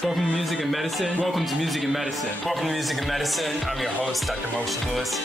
Welcome to Music and Medicine. Welcome to Music and Medicine. Welcome to Music and Medicine. I'm your host, Dr. Moshe Lewis.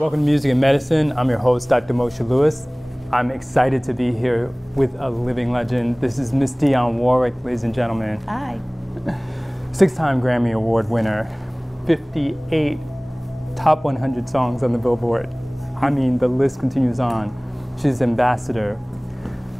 Welcome to Music and Medicine. I'm your host, Dr. Moshe Lewis. I'm excited to be here with a living legend. This is Miss Dionne Warwick, ladies and gentlemen. Hi. Six time Grammy Award winner, 58 top 100 songs on the Billboard. I mean, the list continues on. She's ambassador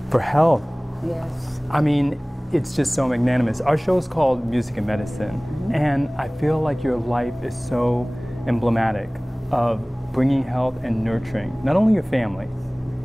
for health. Yes. I mean, it's just so magnanimous. Our show is called Music and Medicine, Mm-hmm. and I feel like your life is so emblematic of bringing health and nurturing not only your family,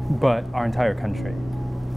but our entire country.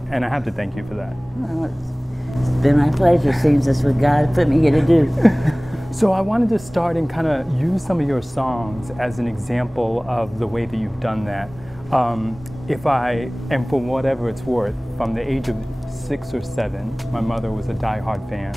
And I have to thank you for that. Well, it's been my pleasure. Seems that's what God put me here to do. So I wanted to start and kind of use some of your songs as an example of the way that you've done that. Um, if I, and for whatever it's worth, from the age of six or seven, my mother was a diehard fan.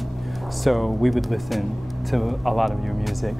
So we would listen to a lot of your music.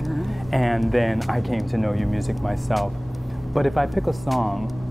And then I came to know your music myself. But if I pick a song,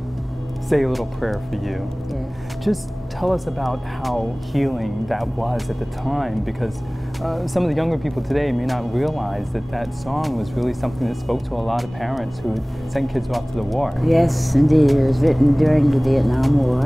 say a little prayer for you, Yes. just tell us about how healing that was at the time because uh, some of the younger people today may not realize that that song was really something that spoke to a lot of parents who had sent kids off to the war. Yes, indeed. It was written during the Vietnam War,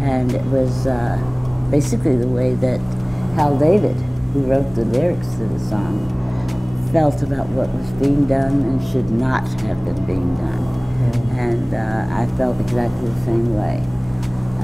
and it was uh, basically the way that Hal David, who wrote the lyrics to the song, felt about what was being done and should not have been being done. And uh, I felt exactly the same way.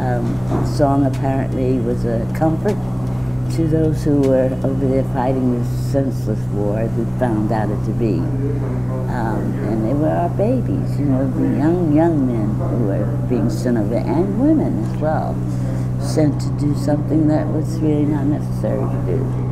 Um, song apparently was a comfort to those who were over there fighting this senseless war as we found out it to be. Um, and they were our babies, you know, the young, young men who were being sent over, and women as well, sent to do something that was really not necessary to do.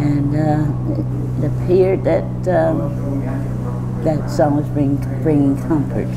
And uh, it, appeared that um, that song was bring, bringing comfort.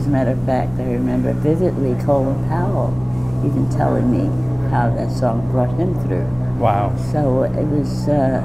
As a matter of fact, I remember vividly Colin Powell even telling me how that song brought him through. Wow. So it was, uh,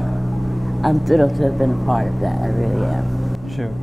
I'm thrilled to have been a part of that, I really am. Sure.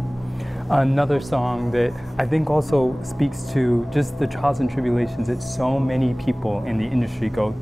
Another song that I think also speaks to just the trials and tribulations that so many people in the industry go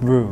through.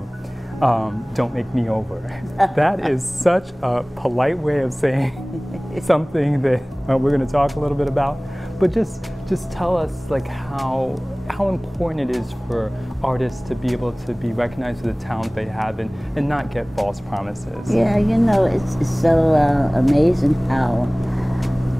Um, Don't make me over. that is such a polite way of saying something that uh, we're going to talk a little bit about. But just just tell us like how how important it is for artists to be able to be recognized for the talent they have and, and not get false promises. Yeah, you know, it's, it's so uh, amazing how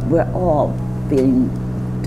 we're all being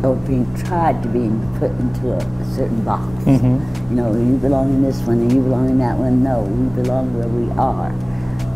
or being tried to being put into a, a certain box. Mhm. You know, you belong in this one and you belong in that one. No, we belong where we are.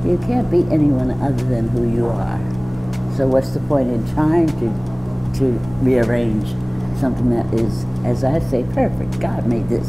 You can't be anyone other than who you are. So what's the point in trying to to rearrange something that is, as I say, perfect? God made this.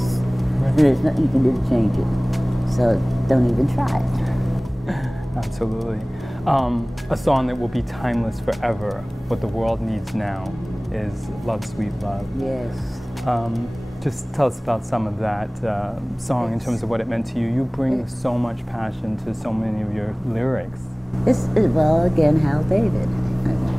There's nothing you can do to change it. So don't even try it. Absolutely. Um, a song that will be timeless forever. What the world needs now is Love Sweet Love. Yes. Um, just tell us about some of that uh, song in terms of what it meant to you. You bring so much passion to so many of your lyrics. This well, again, Hal David,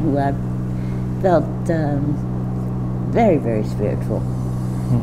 who I felt um, very, very spiritual.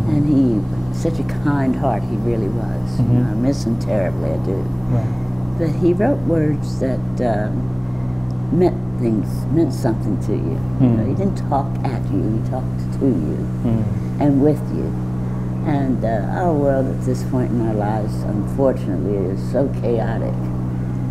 And he, such a kind heart, he really was. You know, I miss him terribly, I do. Right. But he wrote words that um, meant things, meant something to you. you know, he didn't talk at you, he talked to you and with you. And uh, our world at this point in our lives, unfortunately, is so chaotic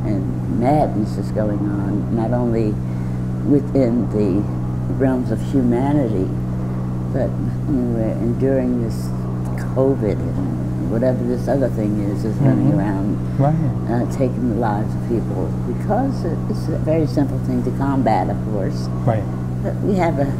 and madness is going on, not only within the realms of humanity, but we're enduring this COVID and whatever this other thing is, is running around Right. uh, taking the lives of people because it's a very simple thing to combat, of course. Right. But we have a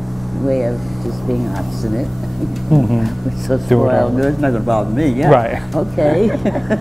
way of just being obstinate. Mm -hmm. We're so it spoiled. It's not going to bother me. Yeah. Right. Okay.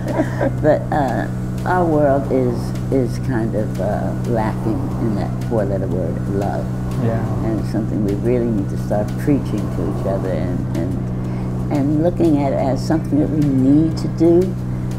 but uh, our world is is kind of uh, lacking in that four-letter word, love. Yeah. And it's something we really need to start preaching to each other and, and, and looking at it as something that we need to do,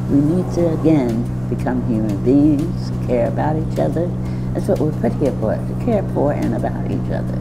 We need to, again, become human beings, care about each other. That's what we're put here for, to care for and about each other.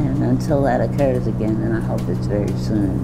And until that occurs again, and I hope it's very soon,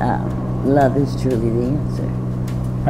uh, love is truly the answer.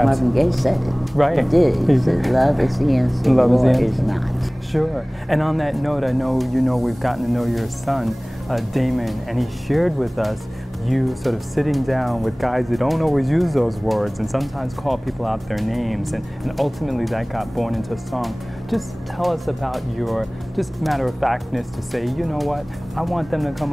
Marvin Gaye said it. Right. He did. He, said, love is the answer, Love is the answer. is not. Sure. And on that note, I know you know we've gotten to know your son, uh, Damon, and he shared with us you sort of sitting down with guys that don't always use those words and sometimes call people out their names, and, and ultimately that got born into a song. Just tell us about your just matter of factness to say, you know what, I want them to come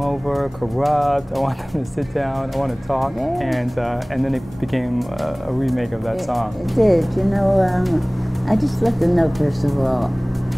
over, corrupt. I want them to sit down. I want to talk, Yeah. and uh, and then it became a, a remake of that It- song. It did. You know, um, I just let them know, first of all,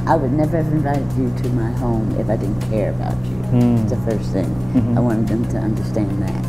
I would never have invited you to my home if I didn't care about you. Mm. It's the first thing. Mhm. I wanted them to understand that.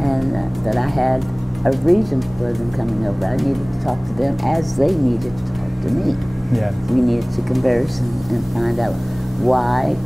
And uh, that I had a reason for them coming over. I needed to talk to them as they needed to talk to me. Yes. We needed to converse and, and find out why,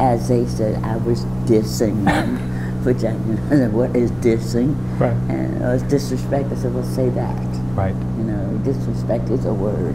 as they said, I was dissing them, which I know what is dissing. Right. And it was disrespect. I said, well, say that. Right. You know, disrespect is a word.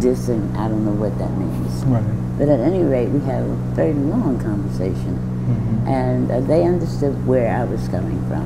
Dissing, I don't know what that means. Right. But at any rate, we had a very long conversation, Mhm. and uh, they understood where I was coming from.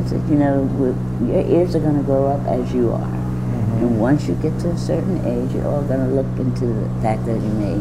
I said, you know, your ears are going to grow up as you are. And once you get to a certain age, you're all going to look into the fact that you may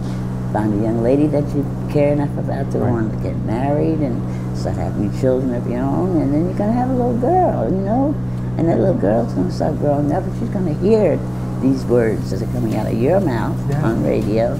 find a young lady that you care enough about to Right. want to get married and start having children of your own, and then you're going to have a little girl, you know? And that little girl's going to start growing up, and she's going to hear these words that are coming out of your mouth Yeah. on radio,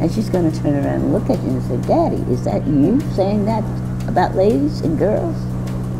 and she's going to turn around and look at you and say, Daddy, is that you saying that about ladies and girls?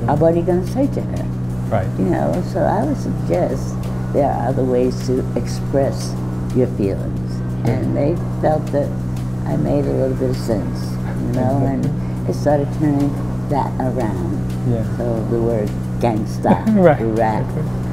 Uh, What are you going to say to her? Right. You know, so I would suggest there are other ways to express your feelings. And they felt that I made a little bit of sense, you know, and it started turning that around. Yeah. So the word gangsta, Right. rap,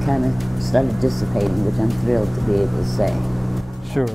kind of started dissipating, which I'm thrilled to be able to say. Sure.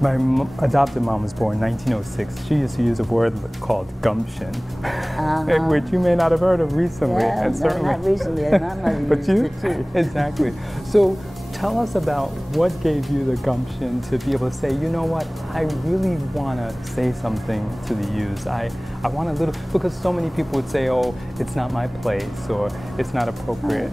My m- adopted mom was born in 1906. She used to use a word called gumption, uh-huh. which you may not have heard of recently. Yeah, and no, not recently, and my mother but you, it too. exactly. So, tell us about what gave you the gumption to be able to say, you know what, I really want to say something to the youth. I, I want a little because so many people would say, oh, it's not my place or it's not appropriate.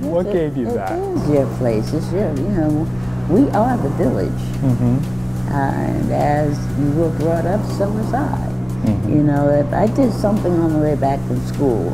what It- gave you it that? is your place. It's your, you know, we are the village. Mm-hmm. Uh, and as you were brought up, so was I. Mhm. You know, if I did something on the way back from school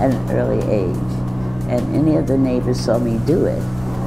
at an early age, and any of the neighbors saw me do it,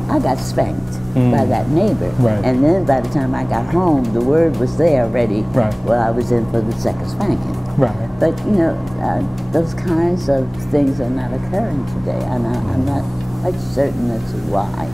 I got spanked by Mm. that neighbor. Right. And then by the time I got home, the word was there already. Right. Well, I was in for the second spanking. Right. But you know, uh, those kinds of things are not occurring today, and I, I'm not quite certain as to why.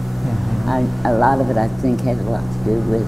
I, a lot of it, I think, has a lot to do with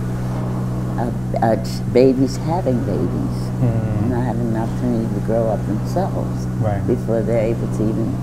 uh, uh, babies having babies, Mm. not having an opportunity to grow up themselves Right. before they're able to even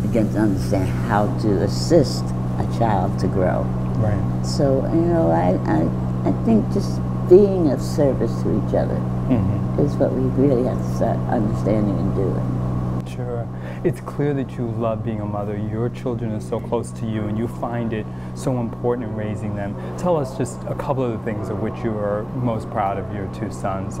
begin to understand how to assist a child to grow. Right. So, you know, I, I, I think just being of service to each other Mm-hmm. is what we really have to start understanding and doing. Sure. It's clear that you love being a mother. Your children are so close to you and you find it so important in raising them. Tell us just a couple of the things of which you are most proud of your two sons.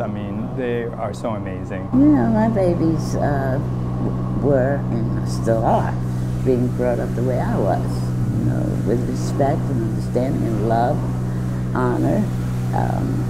I mean, they are so amazing. You know, my babies uh, were and still are being brought up the way I was, you know, with respect and understanding and love, honor. Um,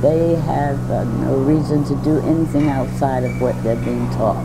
they have uh, no reason to do anything outside of what they're being taught.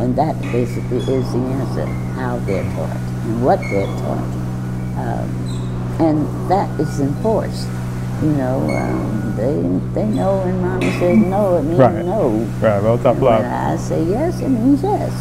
And that basically is the answer, how they're taught and what they're taught. Um, and that is enforced. You know, um, they, they know when mommy says no, it means Right. no. Right, well, tough And when. I say yes, it means yes.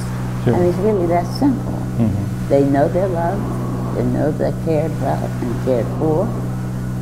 Sure. And it's really that simple. Mhm. They know they're loved. They know they're cared about and cared for.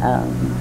Um,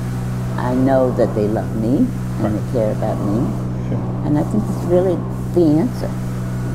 I know that they love me and Right. they care about me. Sure. And I think it's really the answer.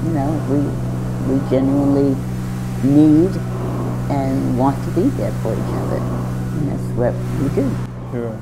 You know, we, we genuinely need and want to be there for each other. And that's what we do. Sure.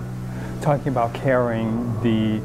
Talking about caring, the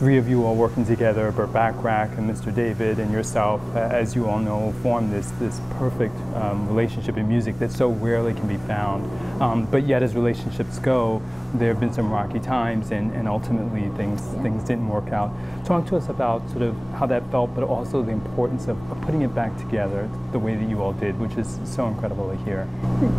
three of you all working together, Burt Bacharach and Mr. David and yourself, as you all know, form this this perfect um, relationship in music that so rarely can be found. Um, but yet, as relationships go, there have been some rocky times, and, and ultimately things yeah. things didn't work out. Talk to us about sort of how that felt, but also the importance of, of putting it back together the way that you all did, which is so incredible to hear.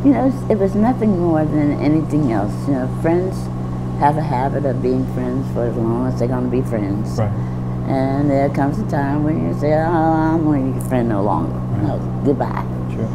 You know, it was nothing more than anything else. You know, friends have a habit of being friends for as long as they're going to be friends. Right. And there comes a time when you say, oh, I'm going to be your friend no longer. Right. No, goodbye. True.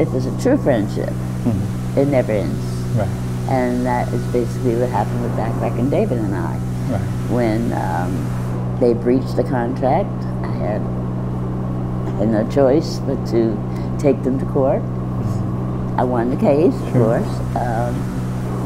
If it's a true friendship, mm-hmm. it never ends. Right. And that is basically what happened with Bacharach and David and I. Right. When um, they breached the contract, I had, I had no choice but to take them to court. Mm-hmm. I won the case, sure. of course. Um,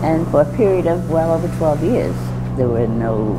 and for a period of well over 12 years, there were no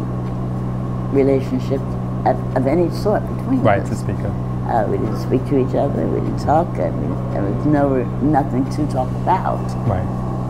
relationships of, of any sort between right, us. Right, to speak of. Uh, we didn't speak to each other. We didn't talk. I mean, there was no nothing to talk about. Right.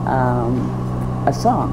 Um, a song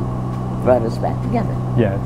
brought us back together. Yes.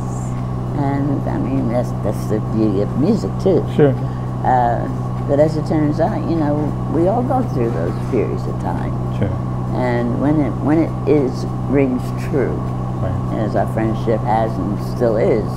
And I mean, that's that's the beauty of music too. Sure. Uh, but as it turns out, you know, we all go through those periods of time. Sure. And when it when it is rings true, right. as our friendship has and still is,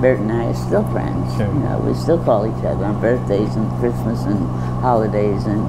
Burt and I are still friends. Sure. You know, we still call each other on birthdays and Christmas and holidays and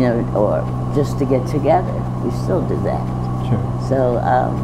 you know, or just to get together. We still do that. Sure. So um,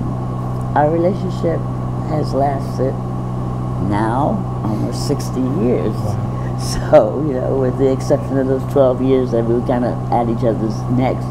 our relationship has lasted now almost 60 years. Wow. So, you know, with the exception of those 12 years that we were kind of at each other's necks,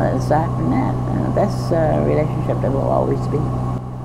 aside from that, uh, that's a relationship that will always be.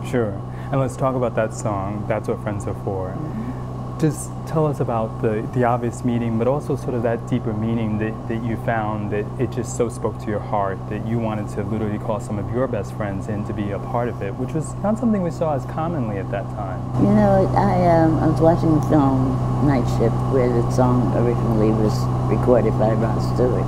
Sure. And let's talk about that song, That's What Friends Are For. Mm-hmm. Just tell us about the, the obvious meaning, but also sort of that deeper meaning that, that you found that it just so spoke to your heart that you wanted to literally call some of your best friends in to be a part of it, which was not something we saw as commonly at that time. You know, I, um, I was watching the film Night Shift where the song originally was recorded by Rod Stewart.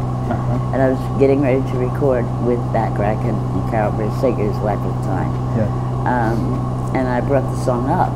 And I was getting ready to record with Bacharach and, and Carole wife at the time. Yeah. Um, and I brought the song up.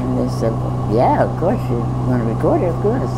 And they said, well, yeah, of course, you want to record it, of course.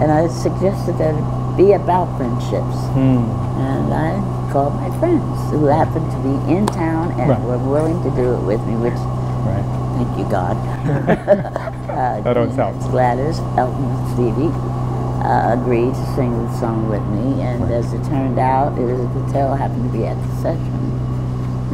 And I suggested that it be about friendships. Hmm. And I called my friends who happened to be in town and right. were willing to do it with me, which, right. thank you, God. uh, that helps. Gladys, Elton, Stevie, uh, agreed to sing the song with me, and right. as it turned out, Elizabeth Taylor happened to be at the session,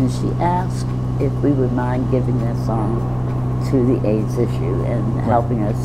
and she asked if we would mind giving that song to the AIDS issue and right. helping us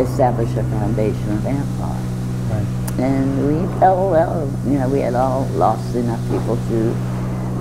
establish a foundation of amfAR. Right. And we felt, well, you know, we had all lost enough people to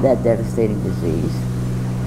that devastating disease,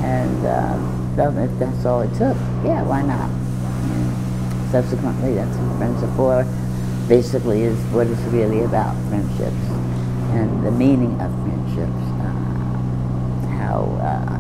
and uh, felt if that's all it took, yeah, why not? And subsequently, that's what Friends are for basically is what it's really about, friendships, and the meaning of friendships. Uh, how uh,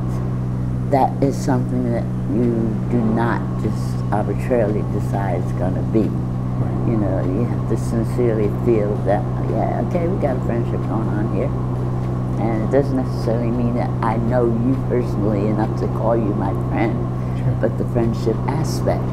that is something that you do not just arbitrarily decide it's going to be. You know, you have to sincerely feel that, yeah, okay, we got a friendship going on here. And it doesn't necessarily mean that I know you personally enough to call you my friend, sure. but the friendship aspect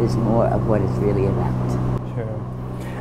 is more of what it's really about.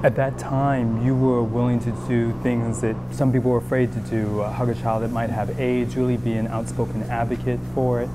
At that time, you were willing to do things that some people were afraid to do, uh, hug a child that might have AIDS, really be an outspoken advocate for it.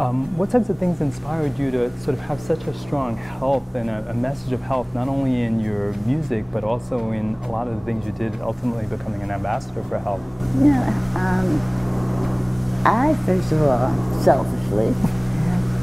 Um, what types of things inspired you to sort of have such a strong health and a, a, message of health, not only in your music, but also in a lot of the things you did, ultimately becoming an ambassador for health? Yeah, um, I, first of all, selfishly,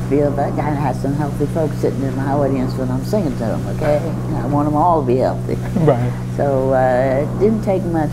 feel that I have some healthy folks sitting in my audience when I'm singing to them, okay? And I want them all to be healthy. Right. So uh, it didn't take much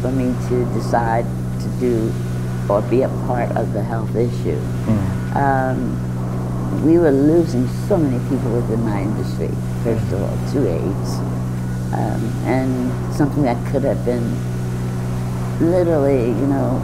for me to decide to do or be a part of the health issue. Mm. Um, we were losing so many people within my industry, first of all, to AIDS. Um, and something that could have been literally, you know,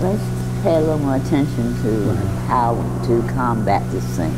let's pay a little more attention to how to combat this thing.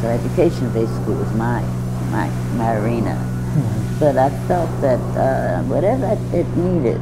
So education basically was my my my arena. But I felt that uh, whatever it needed,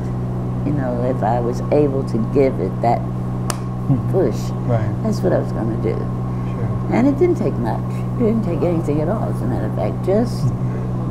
you know, if I was able to give it that mm-hmm. push, right. that's what I was going to do. Sure. And it didn't take much. It didn't take anything at all, as a matter of fact, just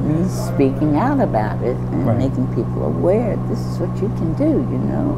me speaking out about it and Right. making people aware this is what you can do, you know,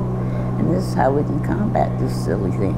and this is how we can combat this silly thing.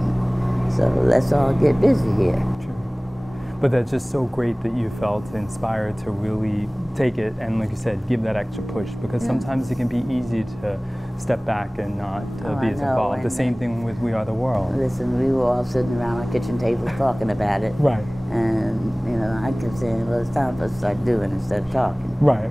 So let's all get busy here. True. But that's just so great that you felt inspired to really take it and, like you said, give that extra push because sometimes it can be easy to step back and not uh, Oh, be as involved. The same thing with We Are the World. Listen, we were all sitting around our kitchen table talking about it. Right, And, you know, I kept saying, well, it's time for us to start doing instead of talking. right.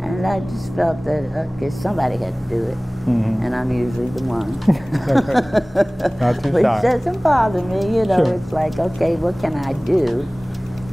And I just felt that, okay, somebody had to do it. Mhm. And I'm usually the one. Not too Which doesn't bother me, you know. Sure. It's like, okay, what can I do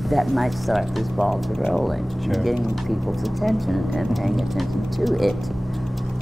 that might start this ball to rolling, Sure. Mm-hmm. getting people's attention and paying attention to it.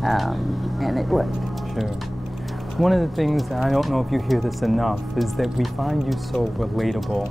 Um, and it worked. Sure. One of the things, and I don't know if you hear this enough, is that we find you so relatable.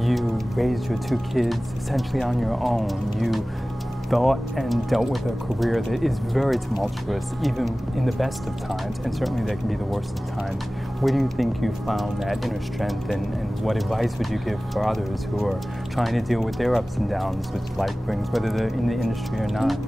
You raised your two kids essentially on your own. You thought and dealt with a career that is very tumultuous, even in the best of times, and certainly that can be the worst of times. Where do you think you found that inner strength, and, and what advice would you give for others who are trying to deal with their ups and downs which life brings, whether they're in the industry or not?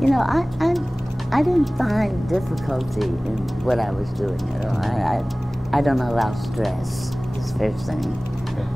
You know, I, I, I didn't find difficulty in what I was doing at all. I, I, I don't allow stress, is the first thing.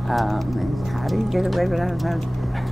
Um, how do you get away with it?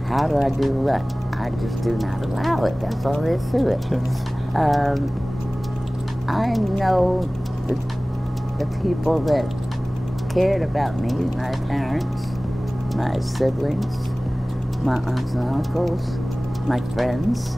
How do I do what? I just do not allow it. That's all there is to it. Um, I know the, the people that cared about me, my parents, my siblings, my aunts and uncles, my friends,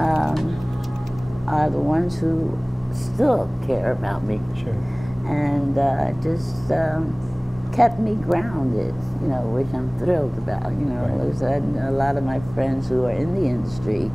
um, are the ones who still care about me Sure. and uh, just um, kept me grounded, you know, which I'm thrilled about. You know, Right. There's a, a lot of my friends who are in the industry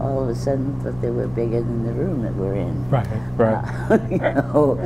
all of a sudden thought they were bigger than the room that we're in. Right, right. Uh, you know,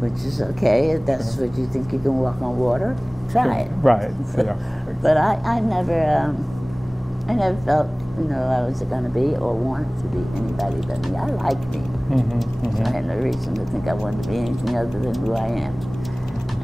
which is okay. If that's what you think you can walk on water, try it. Right. Yeah. But I, I never, um, I never felt, you know, I was going to be or wanted to be anybody but me. I like me. Mm -hmm, So I had no reason to think I wanted to be anything other than who I am.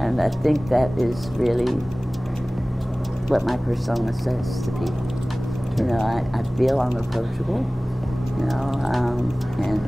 And I think that is really what my persona says to people. You know, I, I feel I'm approachable, you know, um, and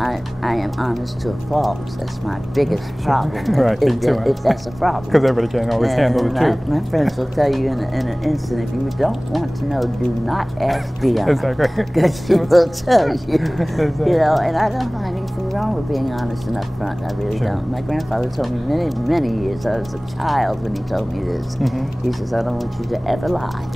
I, I am honest to a fault. That's my biggest problem. Right, if, too. that- if that's a problem. Because everybody can't always handle the my, truth. my friends will tell you in, a, in an instant, if you don't want to know, do not ask Dionne. Exactly. Because she will tell you. Exactly. You know, and I don't find wrong with being honest and upfront. I really Sure. don't. My grandfather told me many, many years, I was a child when he told me this. Mhm. He says, I don't want you to ever lie.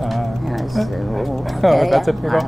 Uh, And I said, well, Oh, okay. that's a I- big I-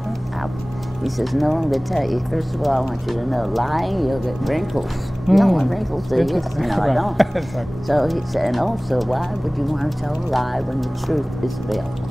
one. He says, no, I'm going to tell you. First of all, I want you to know, lying, you'll get wrinkles. You don't want Mm. wrinkles, do you? No, I don't. Exactly. So he said, and also, why would you want to tell a lie when the truth is available?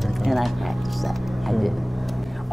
Go. And I practice that. I Sure.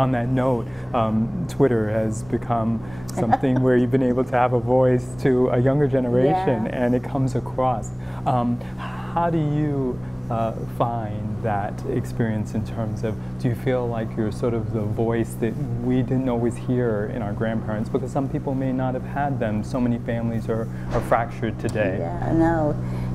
On that note, um, Twitter has become something where you've been able to have a voice to a younger generation, Yeah. and it comes across. Um, how do you uh, find that experience in terms of do you feel like you're sort of the voice that we didn't always hear in our grandparents because some people may not have had them so many families are, are fractured today Yeah, no,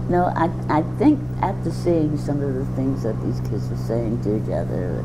no. I, I think after seeing some of the things that these kids were saying to each other,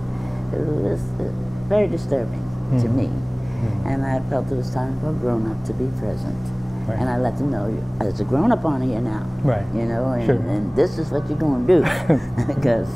it was uh, very disturbing to Mhm. me. And I felt it was time for a grown up to be present. Right. And I let them know, as a grown up on here now. Right. You know, and, Sure. and this is what you're going to do. because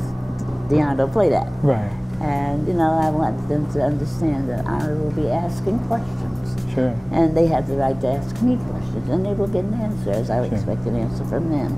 Dionne don't play that. right And, you know, I want them to understand that I will be asking questions. sure And they have the right to ask me questions, and they will get an answer as I would Sure. expect an answer from them.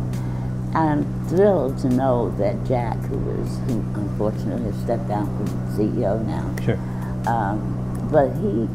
I'm thrilled to know that Jack, who is, who unfortunately has stepped down from CEO now, sure um, but he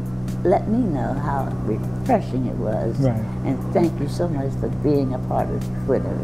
let me know how refreshing it was. Right. And thank you so much for being a part of Twitter.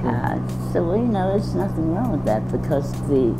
Sure. Uh, so, well, you know, there's nothing wrong with that because the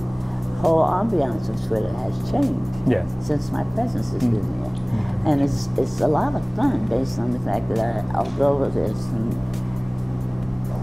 whole ambiance of Twitter has changed yes since my presence has Mm. been there. And it's, it's a lot of fun based on the fact that I, although there's some,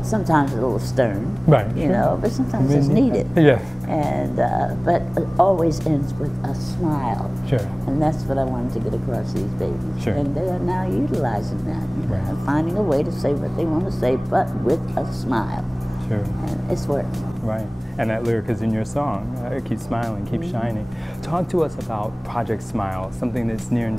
sometimes a little stern, Right, you sure. know, but sometimes I it's needed. yes And, uh, but it always ends with a smile. sure And that's what I wanted to get across these babies. Sure. And they are now utilizing that, know, Right. and finding a way to say what they want to say, but with a smile. Sure. And it's worked. Right. And that lyric is in your song, uh, Keep Smiling, Keep Mm-hmm. Shining. Talk to us about Project Smile, something that's near and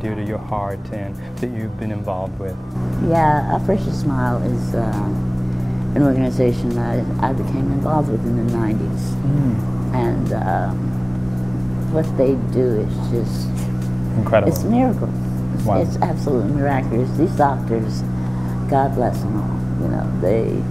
dear to your heart and that you've been involved with. Yeah, a Operation Smile is uh, an organization that I became involved with in the 90s. And um, what they do is just, Incredible. it's a miracle. It's, Wow. it's absolutely miraculous. These doctors, God bless them all, you know, they,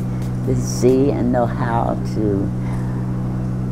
they see and know how to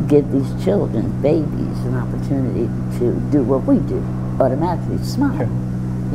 give these children, babies, an opportunity to do what we do, automatically smile, Sure.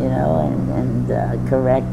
you know, and, and uh, correct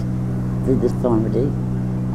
the deformity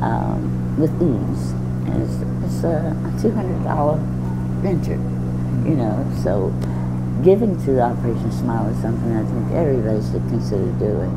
um, with ease. And it's, it's a $200 venture, you mm-hmm. know, so giving to Operation Smile is something I think everybody should consider doing.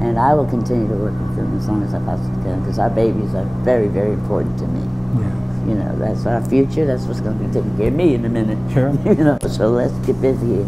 And I will continue to work with them as long as I possibly can because our babies are very, very important to me. Yes. You know, that's our future. That's what's going to be taking care of me in a minute. Sure. You know, so let's get busy here.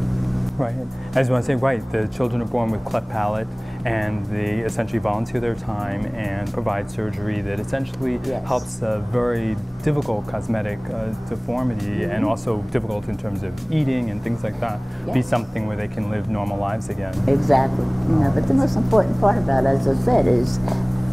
Right. I just want to say, right, the children are born with cleft palate and they essentially volunteer their time and provide surgery that essentially Yes. helps a very difficult cosmetic uh, deformity and also difficult in terms of eating and things like that be something where they can live normal lives again. Exactly. You know, but the most important part about it, as I said, is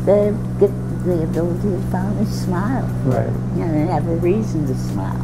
they get the ability to finally smile. Right. You know, they have a reason to smile.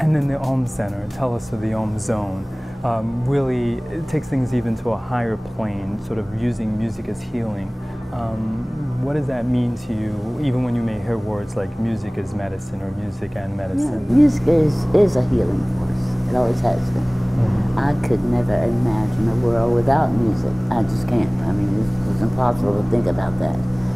And then the Om Center, tell us of the Om Zone. Um, really, it takes things even to a higher plane, sort of using music as healing. Um, what does that mean to you, even when you may hear words like music is medicine or music and Yeah, medicine? music is, is a healing force. It always has been. Mm-hmm. I could never imagine a world without music. I just can't. I mean, it's, it's impossible to think about that.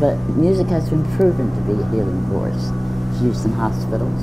But music has been proven to be a healing force. It's used in hospitals,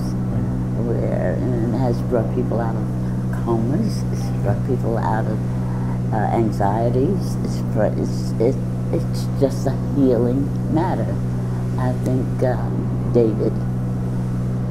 where and it has brought people out of comas. It's brought people out of uh, anxieties. It's, it's it, it's just a healing matter. I think um, David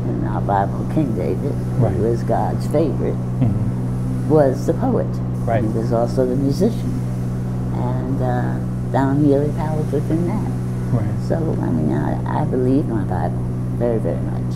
in our Bible, King David, Right. who was God's favorite, Mhm. was the poet. Right. He was also the musician, and uh, found healing powers within that. Right. So, I mean, I, I believe my Bible very, very much.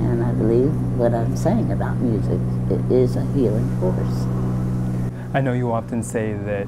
And I believe what I'm saying about music. It is a healing force. I know you often say that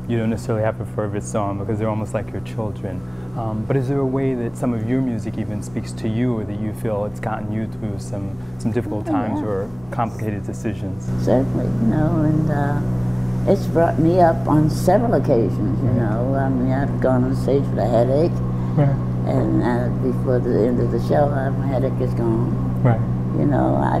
you don't necessarily have a favorite song because they're almost like your children. Um, but is there a way that some of your music even speaks to you or that you feel it's gotten you through some, some difficult Oh, times yeah. or complicated decisions? Certainly, you know, and uh, it's brought me up on several occasions, you know. I mean, I've gone on stage with a headache, Right. and uh, before the end of the show, my headache is gone. Right. You know, I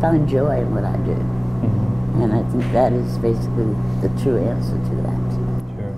find joy in what I do. Mhm. And I think that is basically the true answer to that. Sure.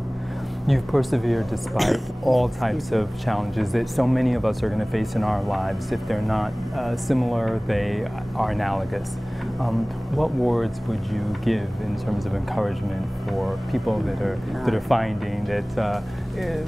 You've persevered despite all types of challenges that so many of us are going to face in our lives. If they're not uh, similar, they are analogous. Um, what words would you give in terms of encouragement for people that are that are finding that uh, eh,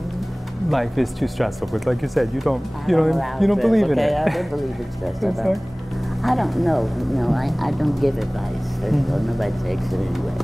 life is too stressful? But like you said, you don't you don't you don't believe in okay? it. I don't believe in stress. I don't, like- I don't know. No, I, I don't give advice. First of all, Mm-hmm. nobody takes it anyway.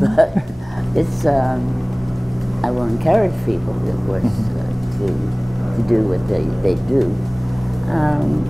But it's, um, I will encourage people, of course, Mm-hmm. uh, to, to do what they, they do. Um,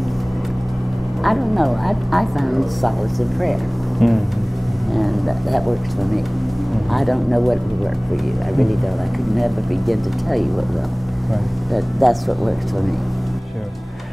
I don't know. I, I find solace in prayer, and that, that works for me. Mm-hmm. I don't know what will work for you. I really don't. I could never begin to tell you what will. Right. But that's what works for me.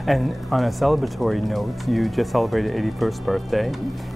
And on a celebratory note, you just celebrated 81st birthday.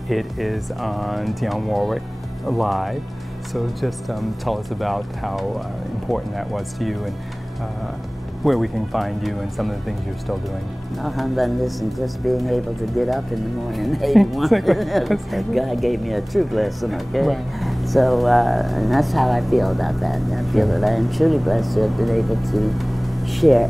It is on Dionne Warwick Live. So just um, tell us about how uh, important that was to you and uh, where we can find you and some of the things you're still doing. Oh, Alhamdulillah, listen, just being able to get up in the morning, 81, God gave me a true blessing, okay? Right. So, uh, and that's how I feel about that. I feel that I am truly blessed to have been able to share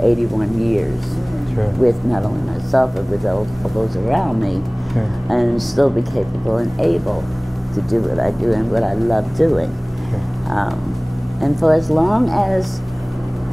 81 years Sure. with not only myself, but with all those around me, Sure. and still be capable and able to do what I do and what I love doing. Sure. Um, and for as long as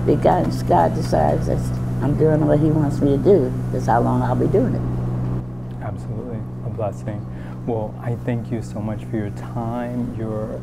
the God, God decides that I'm doing what He wants me to do, that's how long I'll be doing it. Absolutely. A blessing. Well, I thank you so much for your time, your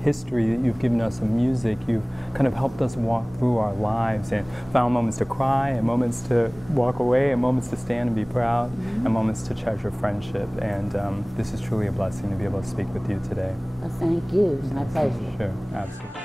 history that you've given us of music. You've kind of helped us walk through our lives and found moments to cry and moments to walk away and moments to stand and be proud mm-hmm. and moments to treasure friendship. And um, this is truly a blessing to be able to speak with you today. Well, thank you. It's my pleasure. Sure, absolutely.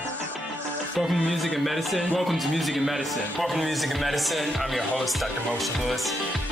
Welcome to Music and Medicine. Welcome to Music and Medicine. Welcome to Music and Medicine. I'm your host, Dr. Moshe Lewis.